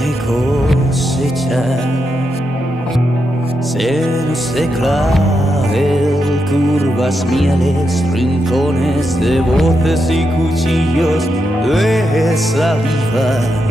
de cosechar. Se nos declaven curvas, mieles, rincones de voces y cuchillos de saliva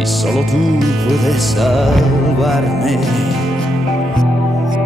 y solo tú puedes salvarme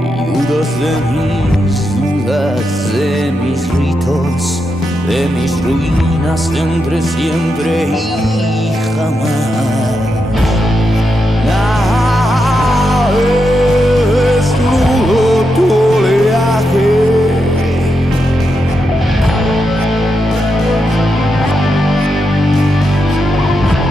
y dudas de mis dudas, de mis ritos, de mis ruinas entre siempre y jamás.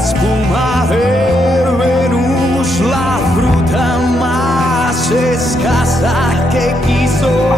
Espuma de Venus, la fruta más escasa que quiso